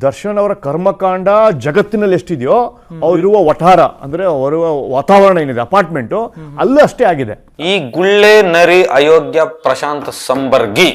ದರ್ಶನ್ ಅವರ ಕರ್ಮಕಾಂಡ ಜಗತ್ತಿನಲ್ಲಿ ಎಷ್ಟಿದೆಯೋ ಅವರಿರುವ ವಠಾರ ಅಂದ್ರೆ ಅವರ ವಾತಾವರಣ ಏನಿದೆ ಅಪಾರ್ಟ್ಮೆಂಟ್ ಅಲ್ಲೂ ಅಷ್ಟೇ ಆಗಿದೆ. ಈ ಗುಳ್ಳೆ ನರಿ ಅಯೋಗ್ಯ ಪ್ರಶಾಂತ್ ಸಂಬರ್ಗಿ.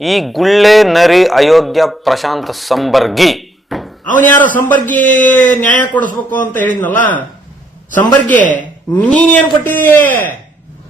ಈ ಗುಳ್ಳೆ ನರಿ ಅಯೋಗ್ಯ ಪ್ರಶಾಂತ್ ಸಂಬರ್ಗಿ. ಅವನ್ ಯಾರ ಸಂಬರ್ಗಿ ನ್ಯಾಯ ಕೊಡಿಸ್ಬೇಕು ಅಂತ ಹೇಳಿದ್ನಲ್ಲ? ಸಂಬರ್ಗಿ ನೀನೇನ್ ಕೊಟ್ಟಿದೀಯ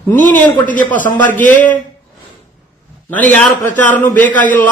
ನೀನೇನ್ ಕೊಟ್ಟಿದ್ಯಪ್ಪ ಸಂಬರ್ಗಿ? ನನಗೆ ಯಾರ ಪ್ರಚಾರನೂ ಬೇಕಾಗಿಲ್ಲ.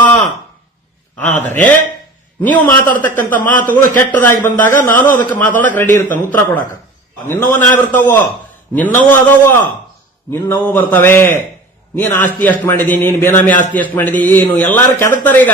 ಆದರೆ, ನೀವು ಮಾತಾಡ್ತಕ್ಕಂಥ ಮಾತುಗಳು ಕೆಟ್ಟದಾಗಿ ಬಂದಾಗ ನಾನು ಅದಕ್ಕೆ ಮಾತಾಡಕ್ ರೆಡಿ ಇರ್ತೇನೆ, ಉತ್ತರ ಕೊಡಕ ನಿನ್ನವ ನಾ ಬರ್ತಾವೋ ನಿನ್ನವೂ ಅದವೋ? ನಿನ್ನವೂ ಬರ್ತವೆ. ನೀನ್ ಆಸ್ತಿ ಎಷ್ಟು ಮಾಡಿದಿ, ನೀನ್ ಬೇನಾಮಿ ಆಸ್ತಿ ಎಷ್ಟು ಮಾಡಿದಿ, ಏನು, ಎಲ್ಲಾರು ಕೆದಕ್ತಾರೆ ಈಗ.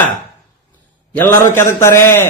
ಎಲ್ಲರೂ ಕೆದಕ್ತಾರೆ.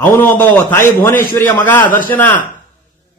ಅವನು ಒಬ್ಬ ತಾಯಿ ಭುವನೇಶ್ವರಿಯ ಮಗ, ದರ್ಶನ.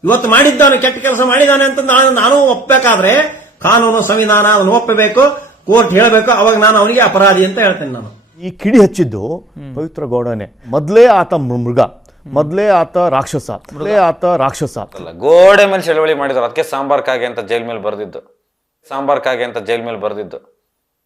ಇವತ್ತು ಮಾಡಿದ್ದಾನು, ಕೆಟ್ಟ ಕೆಲಸ ಮಾಡಿದ್ದಾನೆ ಅಂತ ನಾನು ಒಪ್ಪಬೇಕಾದ್ರೆ, ಕಾನೂನು ಸಂವಿಧಾನ ಅದನ್ನು ಒಪ್ಪಬೇಕು. ಕೋರ್ಟ್ ಹೇಳಬೇಕು ಅವಾಗ ನಾನು ಅವನಿಗೆ ಅಪರಾಧಿ ಅಂತ ಹೇಳ್ತೇನೆ ನಾನು. ಈ ಕಿಡಿ ಹಚ್ಚಿದ್ದು ಪವಿತ್ರ ಗೌಡನೇ. ಮೊದಲೇ ಆತ ಮೃ- ಮೃಗ. ಮೊದಲೇ ಆತ ರಾಕ್ಷಸ. ಮೊದಲೇ ಆತ ರಾಕ್ಷಸ. ಅಲ್ಲ ಗೋಡೆ ಮೇಲೆ ಚಳವಳಿ ಮಾಡಿದ್ರು. ಅದಕ್ಕೆ ಸಾಂಬಾರ್ ಕಾಗೆ ಅಂತ ಜೈಲ್ ಮೇಲೆ ಬರೆದಿದ್ದು. ಸಾಂಬಾರ್ ಕಾಗೆ ಅಂತ ಜೈಲ್ ಮೇಲೆ ಬರೆದಿದ್ದು.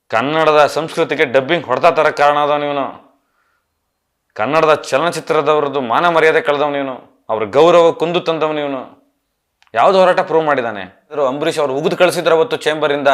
ಕನ್ನಡದ ಸಂಸ್ಕೃತಿಗೆ ಡಬ್ಬಿಂಗ್ ಹೊಡೆದ ತರ ಕಾರಣ ಆದವನು ಇವನು. ಕನ್ನಡದ ಚಲನಚಿತ್ರದವ್ರದ್ದು ಮಾನ ಮರ್ಯಾದೆ ಕಳೆದವನು ನೀನು ಅವ್ರ ಗೌರವ ಕುಂದು ತಂದವ್ ಇವನು. ಯಾವ್ದು ಹೋರಾಟ ಪ್ರೂವ್ ಮಾಡಿದಾನೆ? ಅಂಬರೀಷ್ ಅವ್ರು ಉಗಿದು ಕಳಿಸಿದ್ರ ಅವತ್ತು ಚೇಂಬರಿಂದ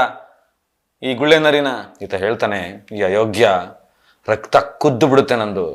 ಈ ಗುಳ್ಳೆ ನರಿನ ಈತ ಹೇಳ್ತಾನೆ, ಈ ಅಯೋಗ್ಯ ರಕ್ತ ಕುದ್ದು ಬಿಡುತ್ತೆ ನಂದು.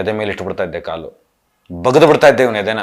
ಎದೆ ಮೇಲೆ ಇಟ್ಟು ಬಿಡ್ತಾ ಇದ್ದೆ ಕಾಲು. ಬಗದು ಬಿಡ್ತಾ ಇದ್ದೆ ಇವನು ಎದೆನ.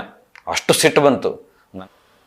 ಅಷ್ಟು ಸಿಟ್ಟು ಬಂತು.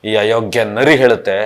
ಈ ಅಯೋಗ್ಯ ನರಿ ಹೇಳುತ್ತೆ,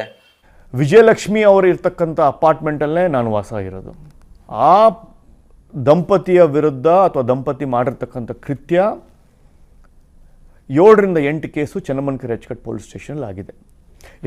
ವಿಜಯಲಕ್ಷ್ಮಿ ಅವರು ಇರ್ತಕ್ಕಂಥ ಅಪಾರ್ಟ್ಮೆಂಟಲ್ಲೇ ನಾನು ವಾಸ ಇರೋದು ಆ ದಂಪತಿಯ ವಿರುದ್ಧ ಅಥವಾ ದಂಪತಿ ಮಾಡಿರ್ತಕ್ಕಂಥ ಕೃತ್ಯ ಏಳರಿಂದ ಎಂಟು ಕೇಸು ಚೆನ್ನಮನ್ಕೆರೆ ಅಚ್ಚಕಟ್ಟು ಪೊಲೀಸ್ ಸ್ಟೇಷನಲ್ಲಿ ಆಗಿದೆ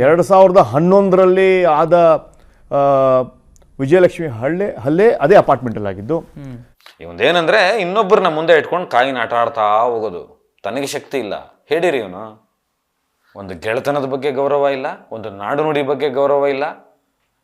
ಎರಡು ಸಾವಿರದ ಹನ್ನೊಂದರಲ್ಲಿ ಆದ ವಿಜಯಲಕ್ಷ್ಮಿ ಹಳ್ಳೆ, ಹಲ್ಲೆ ಅದೇ ಅಪಾರ್ಟ್ಮೆಂಟಲ್ಲಿ ಆಗಿದ್ದು. ಇವಂದೇನಂದ್ರೆ ಇನ್ನೊಬ್ಬರನ್ನ ಮುಂದೆ ಇಟ್ಕೊಂಡು ಕಾಯಿನ ಆಟ ಆಡ್ತಾ ಹೋಗೋದು. ತನಗೆ ಶಕ್ತಿ ಇಲ್ಲ. ಹೇಳಿರಿ ಇವನು. ಒಂದು ಗೆಳೆತನದ ಬಗ್ಗೆ ಗೌರವ ಇಲ್ಲ, ಒಂದು ನಾಡು ನುಡಿ ಬಗ್ಗೆ ಗೌರವ ಇಲ್ಲ,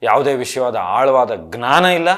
ಯಾವುದೇ ವಿಷಯವಾದ ಆಳವಾದ ಜ್ಞಾನ ಇಲ್ಲ.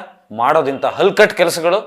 ಮಾಡೋದಿಂಥ ಹಲ್ಕಟ್ ಕೆಲಸಗಳು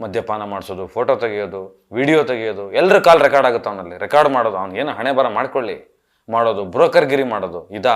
ಮದ್ಯಪಾನ ಮಾಡಿಸೋದು ಫೋಟೋ ತೆಗೆಯೋದು ವಿಡಿಯೋ ತೆಗೆಯೋದು ಎಲ್ಲರ ಕಾಲ್ ರೆಕಾರ್ಡ್ ಆಗುತ್ತೆ ಅವನಲ್ಲಿ. ರೆಕಾರ್ಡ್ ಮಾಡೋದು, ಅವ್ನಿಗೇನು ಹಣೆ ಬರ ಮಾಡ್ಕೊಳ್ಳಿ. ಮಾಡೋದು ಬ್ರೋಕರ್ಗಿರಿ ಮಾಡೋದು. ಇದಾ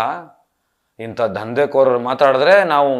ಇಂಥ ದಂಧೆಕೋರರು ಮಾತಾಡಿದ್ರೆ ನಾವು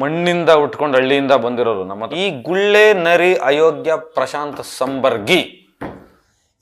ಮಣ್ಣಿಂದ ಉಟ್ಕೊಂಡು ಹಳ್ಳಿಯಿಂದ ಬಂದಿರೋರು ನಮ್ಮ ಈ ಗುಳ್ಳೆ ನರಿ ಅಯೋಗ್ಯ ಪ್ರಶಾಂತ್ ಸಂಬರ್ಗಿ.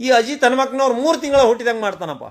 ಈ ಅಜಿತ್ ಹನುಮಕ್ನವ್ರು ಮೂರು ತಿಂಗಳ ಹುಟ್ಟಿದಂಗೆ ಮಾಡ್ತಾನಪ್ಪ.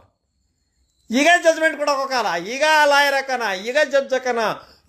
ಈಗ ಜಜ್ಮೆಂಟ್ ಕೊಡಕ್ ಹೋಗಲ್ಲ. ಈಗ ಲಾಯರ್ ಹಾಕನ ಈಗ ಜಡ್ಜ್ ಹಾಕನ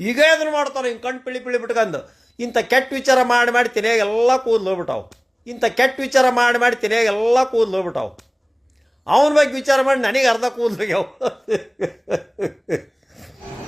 ಈಗ ಇದನ್ನ ಮಾಡ್ತಾರೆ ಹಿಂಗೆ ಕಣ್ಣು ಪಿಳಿ ಪಿಳಿ ಬಿಟ್ಕಂದು. ಇಂಥ ಕೆಟ್ಟ ವಿಚಾರ ಮಾಡಿ ಮಾಡಿ ತಿನ್ಯಾಗ ಎಲ್ಲ ಕೂದಲು ಹೋಗ್ಬಿಟ್ಟಾವು. ಇಂಥ ಕೆಟ್ಟ ವಿಚಾರ ಮಾಡಿ ಮಾಡಿ ತಿನ್ಯಾಗ ಎಲ್ಲ ಕೂದಲು ಹೋಗ್ಬಿಟ್ಟಾವು. ಅವನ ಬಗ್ಗೆ ವಿಚಾರ ಮಾಡಿ ನನಗೆ ಅರ್ಧ ಕೂದಲು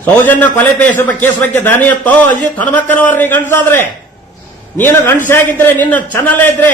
ಸೌಜನ್ಯ ಕೊಲೆ ಕೇಸ್ ಕೇಸ್ ಬಗ್ಗೆ ದಾನಿ ಎತ್ತೋ ಅಲ್ಲಿ ಹನುಮಕ್ಕನವ್ರ ನೀ ಗಂಡಸಾದ್ರೆ. ನೀನು ಗಂಡಸಾಗಿದ್ರೆ ನಿನ್ನ ಚಾನಲ್ ಇದ್ರೆ,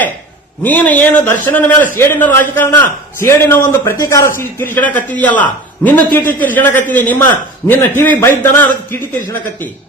ನೀನು ಏನು ದರ್ಶನನ ಮೇಲೆ ಸೇಡಿನ ರಾಜಕಾರಣ, ಸೇಡಿನ ಒಂದು ಪ್ರತೀಕಾರ ತೀರ್ಸ್ಕೊಳಕತ್ತಿದೆಯಲ್ಲ ನಿನ್ನ ತೀಟಿ ತೀರ್ಸ್ಕೊಳಕತ್ತಿದೆ ನಿಮ್ಮ, ನಿನ್ನ ಟಿವಿ ಬೈದನ ಅದಕ್ಕೆ ತೀಟಿ ತೀರ್ಸ್ಕೊಳಕತ್ತಿ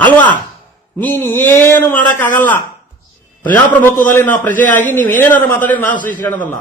ಅಲ್ವಾ? ನೀನು ಏನು ಮಾಡಕ್ಕಾಗಲ್ಲ. ಪ್ರಜಾಪ್ರಭುತ್ವದಲ್ಲಿ ನಾವು ಪ್ರಜೆಯಾಗಿ, ನೀವೇನಾದ್ರು ಮಾತಾಡಿದ್ರೆ ನಾವು ಸಹಿಸಿಕೊಳ್ಳೋದಲ್ಲ.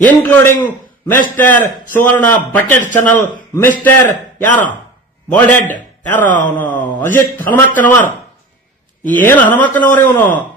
Including mister Suvarna bucket channel mister ಯಾರು? ಹೆಡ್ ಯಾರು ಅವನು? ಅಜಿತ್ ಹನುಮಕ್ಕನವರ್ ಏನು ಹನುಮಕ್ಕನವರ್ ಇವನು?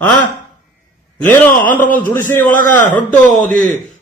ಆ? ಏನೋ ಆನರಬಲ್ ಜುಡಿಷರಿ ಒಳಗ ಹೊಡ್ಡು ದಿ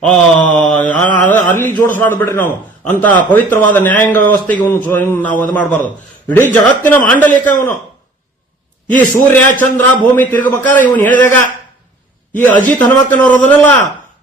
ಅಲ್ಲಿ ಜೋಡಿಸ್ಬಾರ್ದು ಬಿಡ್ರಿ ನಾವು. ಅಂತ ಪವಿತ್ರವಾದ ನ್ಯಾಯಾಂಗ ವ್ಯವಸ್ಥೆಗೆ ಇವನು ನಾವು ಅದು ಮಾಡಬಾರ್ದು. ಇಡೀ ಜಗತ್ತಿನ ಮಾಂಡಲಿಕ ಇವನು. ಈ ಸೂರ್ಯ, ಚಂದ್ರ, ಭೂಮಿ ತಿರುಗಬೇಕಾದ್ರೆ ಇವನು ಹೇಳಿದಾಗ, ಈ ಅಜಿತ್ ಹನುಮಕ್ಕನವ್ರು ಅದನ್ನಲ್ಲ,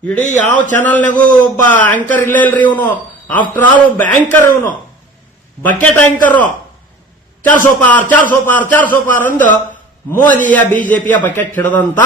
ಇಡೀ ಯಾವ ಚಾನಲ್ನಾಗೂ ಒಬ್ಬ ಆಂಕರ್ ಇಲ್ಲ ಇಲ್ರಿ ಇವನು. ಆಫ್ಟರ್ ಆಲ್ ಒಬ್ಬ ಆಂಕರ್ ಇವನು ಬಕೆಟ್ ಆಂಕರ್ ಚಾರ್ ಸೋಪಾರ್ ಚಾರ್ ಸೋ ಪಾರ್ ಚಾರ್ ಸೋ ಪಾರ್ ಅಂದು ಮೋದಿಯ ಬಿಜೆಪಿಯ ಬಕೆಟ್ ಹಿಡದಂತ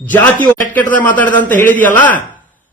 ಜಾತಿ ಕೆಟ್ಟ ಕೆಟ್ಟದಾಗ ಮಾತಾಡಿದಂತ ಹೇಳಿದೆಯಲ್ಲ?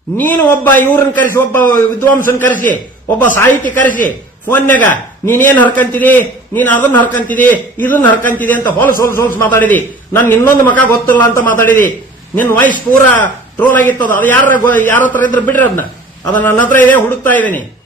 ನೀನು ಒಬ್ಬ ಇವ್ರನ್ನ ಕರೆಸಿ, ಒಬ್ಬ ವಿದ್ವಾಂಸನ್ ಕರೆಸಿ, ಒಬ್ಬ ಸಾಹಿತಿ ಕರೆಸಿ ಫೋನ್ಯಾಗ ನೀನೇನ್ ಹರ್ಕಂತಿದಿ ನೀನ್ ಅದನ್ನ ಹರ್ಕಂತಿದಿ ಇದನ್ನ ಹರ್ಕಂತಿದಿ ಅಂತ ಹೊಲಸ್ ಹೊಲಸ್ ಹೊಲಸ್ ಮಾತಾಡಿದಿ. ನನ್ ಇನ್ನೊಂದು ಮಕ ಗೊತ್ತಿಲ್ಲ ಅಂತ ಮಾತಾಡಿದಿ. ನಿನ್ನ ವಾಯ್ಸ್ ಪೂರಾ ಟ್ರೋಲ್ ಆಗಿತ್ತದ ಅದು ಯಾರ ಯಾರ ಹತ್ರ ಇದ್ರೆ ಬಿಡ್ರಿ ಅದನ್ನ. ಅದ ನನ್ನ ಹತ್ರ ಇದೆ, ಹುಡುಕ್ತಾ ಇದ್ದೀನಿ.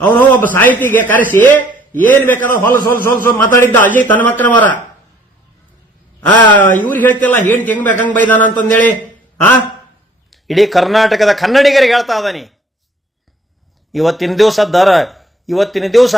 ಅವನು ಒಬ್ಬ ಸಾಹಿತಿಗೆ ಕರೆಸಿ, ಏನ್ ಬೇಕಾದ ಹೊಲಸು ಹೊಲಸು ಹೊಲಸು ಮಾತಾಡಿದ್ದ ಅಜಯ್ ತನ್ನ ಮಕ್ಕನವರ. ಆ ಇವ್ರಿಗೆ ಹೇಳ್ತಿಲ್ಲ, ಹೆಂಡ್ತಿ ಹೆಂಗ್ ಬೇಕಂಗ್ ಬೈದಾನ ಅಂತಂದೇಳಿ. ಆ? ಇಡೀ ಕರ್ನಾಟಕದ ಕನ್ನಡಿಗರಿಗೆ ಹೇಳ್ತಾ ಇದ್ದಾನೆ. ಇವತ್ತಿನ ದಿವಸ ದರ, ಇವತ್ತಿನ ದಿವಸ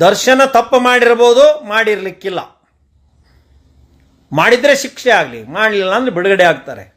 ದರ್ಶನ ತಪ್ಪು ಮಾಡಿರ್ಬೋದು, ಮಾಡಿರ್ಲಿಕ್ಕಿಲ್ಲ. ಮಾಡಿದ್ರೆ ಶಿಕ್ಷೆ ಆಗಲಿ, ಮಾಡಲಿಲ್ಲ ಅಂದ್ರೆ ಬಿಡುಗಡೆ ಆಗ್ತಾರೆ.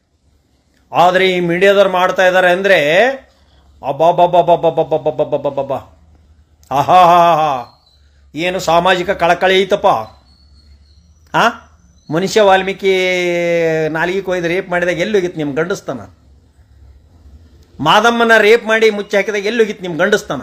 ಆದರೆ ಈ ಮೀಡಿಯಾದವ್ರು ಮಾಡ್ತಾ ಇದ್ದಾರೆ ಅಂದರೆ ಆಹಾ ಏನು ಸಾಮಾಜಿಕ ಕಳಕಳಿ ಐತಪ್ಪ. ಆ? ಮನುಷ್ಯ ವಾಲ್ಮೀಕಿ ನಾಲಿಗೆ ಕೊಯ್ದು ರೇಪ್ ಮಾಡಿದಾಗ ಎಲ್ಲಿ ಹೋಗಿತ್ತು ನಿಮ್ಮ ಗಂಡಸ್ತಾನ? ಮಾದಮ್ಮನ ರೇಪ್ ಮಾಡಿ ಮುಚ್ಚಿ ಹಾಕಿದಾಗ ಎಲ್ಲಿ ಹೋಗಿತ್ತು ನಿಮ್ಮ ಗಂಡಸ್ತಾನ?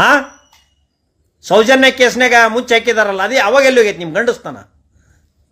ಆ? ಸೌಜನ್ಯ ಕೇಸ್ನಾಗ ಮುಚ್ಚಿ ಹಾಕಿದಾರಲ್ಲ, ಅದೇ ಅವಾಗ ಎಲ್ಲಿ ಹೋಗೈತೆ ನಿಮ್ಮ ಗಂಡಸ್ತಾನ?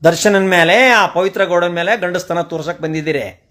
ದರ್ಶನದ ಮೇಲೆ, ಆ ಪವಿತ್ರ ಗೌಡನ ಮೇಲೆ ಗಂಡಸ್ತಾನ ತೋರ್ಸಕ್ಕೆ ಬಂದಿದ್ದೀರಿ.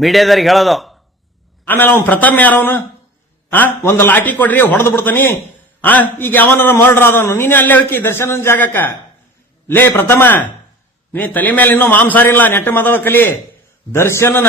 ಮೀಡಿಯಾದವ್ರಿಗೆ ಹೇಳೋದು. ಆಮೇಲೆ ಅವನು ಪ್ರಥಮ ಯಾರವನು? ಆ? ಒಂದು ಲಾಠಿ ಕೊಡ್ರಿ, ಹೊಡೆದು ಬಿಡ್ತಾನಿ. ಆ? ಈಗ ಯಾವನಾರ ಮರ್ಡರ್ ಆದವನು, ನೀನೇ ಅಲ್ಲೇ ಹೋಗಿ ದರ್ಶನನ ಜಾಗಕ್ಕ. ಲೇ ಪ್ರಥಮ, ನೀ ತಲೆ ಮೇಲೆ ಇನ್ನೂ ಮಾಂಸಾರಿಲ್ಲ, ನೆಟ್ಟ ಮದವ ಕಲಿ. ದರ್ಶನನ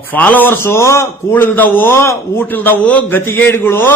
ಫಾಲೋವರ್ಸು ಕೂಳಿಲ್ದವು ಊಟ ಇಲ್ದವು ಗತಿಗೇಡಿಗಳು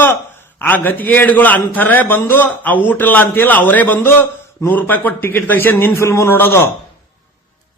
ಆ ಗತಿಗೇಡಿಗಳು ಅಂತರೇ ಬಂದು, ಆ ಊಟ ಇಲ್ಲ ಅಂತಿಲ್ಲ, ಅವರೇ ಬಂದು ನೂರು ರೂಪಾಯಿ ಕೊಟ್ಟು ಟಿಕೆಟ್ ತೆಗಿಸಿ ನಿನ್ನ ಫಿಲ್ಮು ನೋಡೋದು.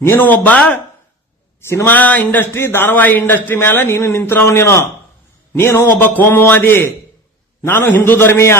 ನೀನು ಒಬ್ಬ ಸಿನಿಮಾ ಇಂಡಸ್ಟ್ರಿ, ಧಾರಾವಾಹಿ ಇಂಡಸ್ಟ್ರಿ ಮೇಲೆ ನೀನು ನಿಂತಿರವ ನೀನು. ನೀನು ಒಬ್ಬ ಕೋಮುವಾದಿ. ನಾನು ಹಿಂದೂ ಧರ್ಮೀಯ.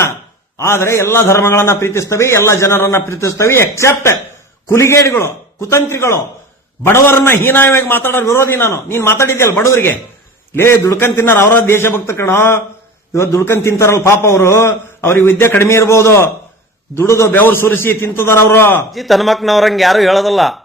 ಆದರೆ ಎಲ್ಲ ಧರ್ಮಗಳನ್ನ ಪ್ರೀತಿಸ್ತವೆ, ಎಲ್ಲ ಜನರನ್ನ ಪ್ರೀತಿಸ್ತವೆ ಎಕ್ಸೆಪ್ಟ್ ಕುಲಿಗೇಡಿಗಳು, ಕುತಂತ್ರಿಗಳು. ಬಡವರನ್ನ ಹೀನಾಯವಾಗಿ ಮಾತಾಡೋ ವಿರೋಧಿ ನಾನು. ನೀನು ಮಾತಾಡಿದ್ಯಲ್ಲ ಬಡವರಿಗೆ. ಲೇ ದುಡ್ಕನ್ ತಿನ್ನಾರ ಅವರ ದೇಶಭಕ್ತ ಕಣ. ಇವತ್ತು ದುಡ್ಕನ್ ತಿಂತಾರಲ್ಲ ಪಾಪ ಅವರು. ಅವ್ರಿಗೆ ವಿದ್ಯೆ ಕಡಿಮೆ ಇರಬಹುದು ದುಡಿದು ಬೆವರು ಸುರಿಸಿ ತಿಂತದಾರ ಅವರು. ತನ್ಮಕ್ನವ್ರಂಗೆ ಯಾರು ಹೇಳೋದಲ್ಲ.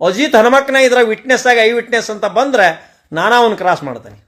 ಅಜಿತ್ ಹನುಮಕ್ಕನ ಇದ್ರಾಗ ವಿಟ್ನೆಸ್ ಆಗಿ ಐ ವಿಟ್ನೆಸ್ ಅಂತ ಬಂದ್ರೆ ನಾನಾ ಅವನು ಕ್ರಾಸ್ ಮಾಡ್ತಾನೆ.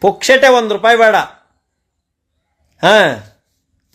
ಪುಕ್ಷಟೆ ಒಂದು ರೂಪಾಯಿ ಬೇಡ. ಹಾಂ,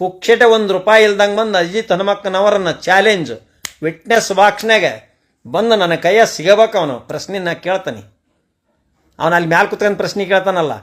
ಪುಕ್ಷಟೆ ಒಂದು ರೂಪಾಯಿ ಇಲ್ದಂಗೆ ಬಂದು ಅಜಿತ್ ಹನುಮಕ್ಕನವರನ್ನ ಚಾಲೆಂಜ್ ವಿಟ್ನೆಸ್ ಬಾಕ್ಸ್ನಾಗ ಬಂದು ನನ್ನ ಕೈಯ ಸಿಗಬೇಕು ಅವನು. ಪ್ರಶ್ನೆ ನಾ ಕೇಳ್ತಾನೆ. ಅವನು ಅಲ್ಲಿ ಮ್ಯಾಲ ಕುತ್ಕೊಂಡು ಪ್ರಶ್ನೆ ಕೇಳ್ತಾನಲ್ಲ.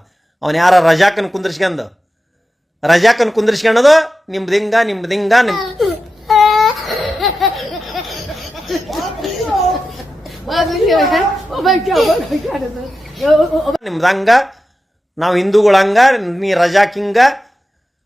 ಅವನು ಯಾರ ರಜಾಕನ್ ಕುಂದ್ರಿಸ್ಕೊಂಡು ರಜಾಕನ್ ಕುಂದಿರ್ಸ್ಕೊಳ್ಳೋದು ನಿಮ್ದಿಂಗ ಹಿಂಗ, ನಿಮ್ದು My god, my god. ನಿಮ್ದು ಹಂಗ ನಾವು ಹಿಂದೂಗಳಂಗ ನೀ ರಜಾಕಿಂಗ ಹಿಂಗ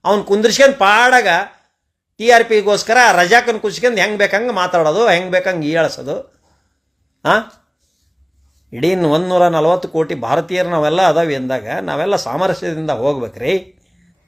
ಅವ್ನು ಕುಂದ್ರಿಸ್ಕೊಂಡ್ ಪಾಡಾಗ ಟಿ ಆರ್ ಪಿಗೋಸ್ಕರ ರಜಾಕನ್ ಕುಸ್ಕೊಂಡು ಹೆಂಗೆ ಬೇಕಂಗೆ ಮಾತಾಡೋದು ಹೆಂಗೆ ಬೇಕಂಗೆ ಹೇಳ್ಸೋದು ಹಾಂ ಇಡೀ ಒಂದೂರ ನಲವತ್ತು ಕೋಟಿ ಭಾರತೀಯರು ನಾವೆಲ್ಲ ಅದಾವೆ ಎಂದಾಗ ನಾವೆಲ್ಲ ಸಾಮರಸ್ಯದಿಂದ ಹೋಗ್ಬೇಕ್ರಿ.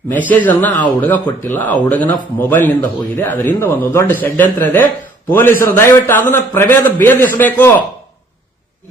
ಮೆಸೇಜ್ ಅನ್ನ ಆ ಹುಡುಗ ಕೊಟ್ಟಿಲ್ಲ ಆ ಹುಡುಗನ ಮೊಬೈಲ್ನಿಂದ ಹೋಗಿದೆ. ಅದರಿಂದ ಒಂದು ದೊಡ್ಡ ಷಡ್ಯಂತ್ರ ಇದೆ. ಪೊಲೀಸರು ದಯವಿಟ್ಟು ಅದನ್ನ ಪ್ರಭೇದ ಭೇದಿಸಬೇಕು.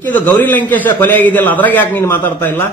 ಇದು ಗೌರಿ ಲಂಕೇಶ ಕೊಲೆ ಆಗಿದೆಯಲ್ಲ, ಅದ್ರಾಗ ಯಾಕೆ ನೀನು ಮಾತಾಡ್ತಾ ಇಲ್ಲ?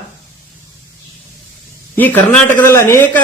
ಈ ಕರ್ನಾಟಕದಲ್ಲಿ ಅನೇಕ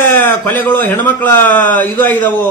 ಕೊಲೆಗಳು ಹೆಣ್ಮಕ್ಳ ಇದು ಆಗಿದಾವು.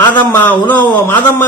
ಮಾದಮ್ಮ ಉನೋ ಮಾದಮ್ಮ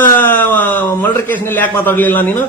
ಮರ್ಡರ್ ಕೇಸ್ನಲ್ಲಿ ಯಾಕೆ ಮಾತಾಡಲಿಲ್ಲ ನೀನು?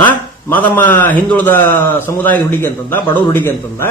ಹಾ ಮಾದಮ್ಮ ಹಿಂದುಳಿದ ಸಮುದಾಯದ ಹುಡುಗಿ ಅಂತಂದ, ಬಡವ್ರ ಹುಡುಗಿ ಅಂತಂದ?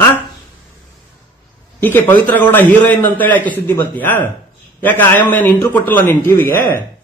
ಹಾ ಈಕೆ ಪವಿತ್ರಗೌಡ ಹೀರೋಯಿನ್ ಅಂತೇಳಿ ಆಕೆ ಸುದ್ದಿ ಬರ್ತೀಯಾ ಯಾಕೆ ಆಯಮ್ಮ ಏನು ಇಂಟ್ರೂ ಕೊಟ್ಟಲ್ಲ ನಿನ್ ಟಿವಿಗೆ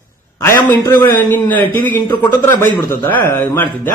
ಐ ಆಯಮ್ಮ ಇಂಟರ್ವ್ಯೂ ನಿನ್ನ ಟಿವಿಗೆ ಇಂಟ್ರೂ ಕೊಟ್ಟಿದ್ರೆ ಬೈದ್ ಬಿಡ್ತದ್ರ ಮಾಡ್ತಿದ್ದ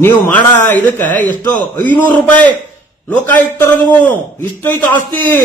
ನೀವು ಮಾಡ ಇದಕ್ಕೆ ಎಷ್ಟೋ ಐನೂರು ರೂಪಾಯಿ ಲೋಕಾಯುಕ್ತರದು. ಇಷ್ಟೈತು ಆಸ್ತಿ.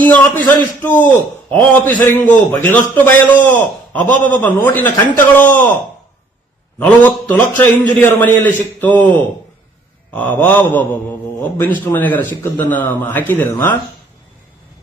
ಈ ಆಫೀಸರ್ ಇಷ್ಟು. ಆ ಆಫೀಸರ್ ಹಿಂಗು ಬಗೆದಷ್ಟು ಬಯಲು. ಅಬಾಬಾಬಾ ನೋಟಿನ ಕಂಟಗಳು. ನಲವತ್ತು ಲಕ್ಷ ಇಂಜಿನಿಯರ್ ಮನೆಯಲ್ಲಿ ಸಿಕ್ತು. ಅಬ್ಬಬ್ಬಬ್ಬಬ್ಬ. ಒಬ್ಬ ಮಿನಿಸ್ಟರ್ ಮನೆಗಾರ ಸಿಕ್ಕದ್ದನ್ನ ಮ- ಹಾಕಿದಿರನ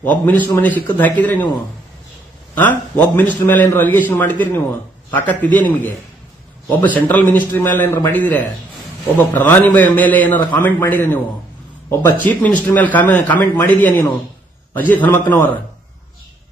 ಒಬ್ಬ ಮಿನಿಸ್ಟರ್ ಮನೆ ಸಿಕ್ಕದ್ದು ಹಾಕಿದ್ರೆ ನೀವು ಹಾ ಒಬ್ಬ ಮಿನಿಸ್ಟರ್ ಮೇಲೆ ಏನಾರು ಅಲಿಗೇಷನ್ ಮಾಡಿದಿರಿ ನೀವು? ತಾಕತ್ತಿದೆಯಾ ನಿಮಗೆ? ಒಬ್ಬ ಸೆಂಟ್ರಲ್ ಮಿನಿಸ್ಟರ್ ಮೇಲೆ ಏನಾರು ಮಾಡಿದಿರಿ ಒಬ್ಬ ಪ್ರಧಾನಿ ಮೇಲೆ ಏನಾರು ಕಾಮೆಂಟ್ ಮಾಡಿದ್ರೆ ನೀವು? ಒಬ್ಬ ಚೀಫ್ ಮಿನಿಸ್ಟರ್ ಮೇಲೆ ಕಾಮೆಂಟ್ ಮಾಡಿದೀಯಾ ನೀನು? ಅಜಿತ್ ಹನುಮಕ್ಕನವರ?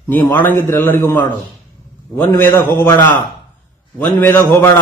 ನೀ ಮಾಡಂಗಿದ್ರೆ ಎಲ್ಲರಿಗೂ ಮಾಡು. ಒನ್ ವೇದಾಗ ಹೋಗಬೇಡ. ಒನ್ ವೇದಾಗ ಹೋಗಬೇಡ.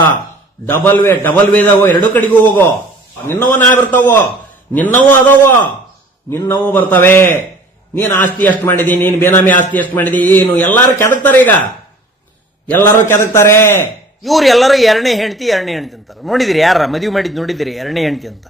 ಡಬಲ್ ವೇ, ಡಬಲ್ ವೇದಾಗ ಎರಡು ಕಡೆಗೂ ಹೋಗೋ. ನಿನ್ನವ ನಾ ಬರ್ತಾವೋ ನಿನ್ನವೂ ಅದಾವೋ? ನಿನ್ನವೂ ಬರ್ತವೆ. ನೀನ್ ಆಸ್ತಿ ಎಷ್ಟು ಮಾಡಿದಿ, ನೀನು ಬೇನಾಮಿ ಆಸ್ತಿ ಎಷ್ಟು ಮಾಡಿದಿ, ಏನು, ಎಲ್ಲಾರು ಕೆದಕ್ತಾರೆ ಈಗ. ಎಲ್ಲರೂ ಕೆದಕ್ತಾರೆ. ಇವ್ರು ಎಲ್ಲರೂ ಎರಡನೇ ಹೆಂಡತಿ ಎರಡನೇ ಹೆಂಡತಿ ಅಂತಾರೆ. ನೋಡಿದಿರಿ ಯಾರ ಮದುವೆ ಮಾಡಿದ್ದು ನೋಡಿದಿರಿ, ಎರಡನೇ ಹೆಂಡತಿ ಅಂತ.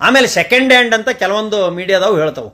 ಆಮೇಲೆ ಸೆಕೆಂಡ್ ಹ್ಯಾಂಡ್ ಅಂತ ಕೆಲವೊಂದು ಮೀಡಿಯಾದವು ಹೇಳ್ತಾವೆ.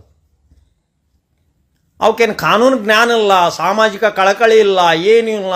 ಅವಕ್ಕೇನು ಕಾನೂನು ಜ್ಞಾನ ಇಲ್ಲ, ಸಾಮಾಜಿಕ ಕಳಕಳಿ ಇಲ್ಲ, ಏನೂ ಇಲ್ಲ.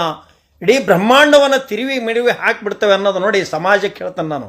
ಇಡೀ ಬ್ರಹ್ಮಾಂಡವನ್ನು ತಿರುವಿ ಮಿರುವಿ ಹಾಕಿಬಿಡ್ತವೆ ಅನ್ನೋದು ನೋಡಿ ಸಮಾಜಕ್ಕೆ ಹೇಳ್ತಾನೆ ನಾನು.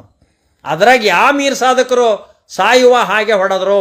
ಅದ್ರಾಗ ಯಾವ ಮೀರ್ ಸಾಧಕರು ಸಾಯುವ ಹಾಗೆ ಹೊಡೆದ್ರು.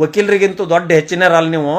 ವಕೀಲರಿಗಿಂತೂ ದೊಡ್ಡ ಹೆಚ್ಚಿನರಲ್ಲ ನೀವು.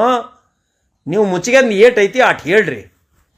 ನೀವು ಮುಚ್ಚಿಗೆಂದು ಏಟ್ ಐತಿ ಅಟ್ ಹೇಳ್ರಿ.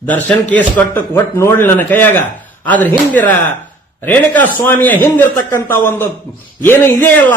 ದರ್ಶನ್ ಕೇಸ್ ಕೊಟ್ಟು ಕೊಟ್ಟು ನೋಡ್ಲಿ ನನ್ನ ಕೈಯಾಗ. ಆದ್ರೆ ಹಿಂದಿರ ರೇಣುಕಾ ಸ್ವಾಮಿಯ ಹಿಂದಿರ್ತಕ್ಕಂತ ಒಂದು ಏನು ಇದೆಯಲ್ಲ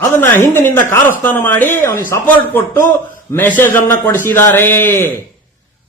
ಅದನ್ನ ಹಿಂದಿನಿಂದ ಕಾರಸ್ಥಾನ ಮಾಡಿ ಅವನಿಗೆ ಸಪೋರ್ಟ್ ಕೊಟ್ಟು ಮೆಸೇಜ್ ಅನ್ನ ಕೊಡಿಸಿದ್ದಾರೆ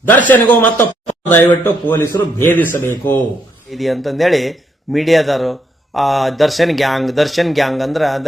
ದರ್ಶನ್ಗೂ ಮತ್ತು ದಯವಿಟ್ಟು ಪೊಲೀಸರು ಭೇದಿಸಬೇಕು. ಇದು ಅಂತಂದೇಳಿ ಮೀಡಿಯಾದವರು ಆ ದರ್ಶನ್ ಗ್ಯಾಂಗ್ ದರ್ಶನ್ ಗ್ಯಾಂಗ್ ಅಂದ್ರೆ ಅದ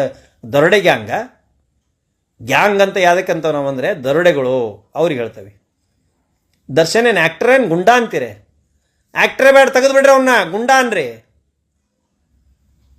ದರೋಡೆ ಗ್ಯಾಂಗ. ಗ್ಯಾಂಗ್ ಅಂತ ಯಾವ್ದಕ್ಕಂತ ನಾವು ಅಂದರೆ ದರೋಡೆಗಳು ಅವ್ರಿಗೆ ಹೇಳ್ತವೆ. ದರ್ಶನ್ ಏನು ಆ್ಯಕ್ಟ್ರ್ ಏನು ಗುಂಡ ಅಂತೀರಿ? ಆ್ಯಕ್ಟ್ರೇ ಬೇಡ ತೆಗೆದುಬಿಡ್ರಿ ಅವನ್ನ ಗುಂಡ ಅನ್ರಿ.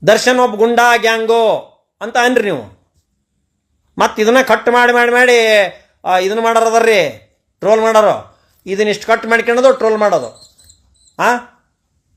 ದರ್ಶನ್ ಒಬ್ಬ ಗುಂಡ, ಗ್ಯಾಂಗೋ ಅಂತ ಅನ್ರಿ ನೀವು. ಮತ್ತು ಇದನ್ನ ಕಟ್ ಮಾಡಿ ಮಾಡಿ ಮಾಡಿ ಇದನ್ನ ಮಾಡೋರದ್ರಿ ಟ್ರೋಲ್ ಮಾಡೋರು. ಇದನ್ನ ಇಷ್ಟು ಕಟ್ ಮಾಡ್ಕೊಳ್ಳೋದು ಟ್ರೋಲ್ ಮಾಡೋದು. ಆ?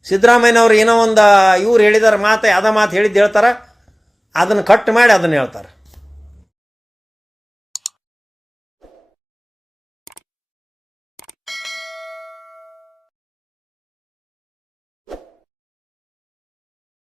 ಸಿದ್ದರಾಮಯ್ಯನವ್ರು ಏನೋ ಒಂದು ಇವ್ರು ಹೇಳಿದಾರೆ ಮಾತು ಯಾವುದೋ ಮಾತು ಹೇಳಿದ್ದು ಹೇಳ್ತಾರೆ. ಅದನ್ನು ಕಟ್ ಮಾಡಿ, ಅದನ್ನು ಹೇಳ್ತಾರೆ.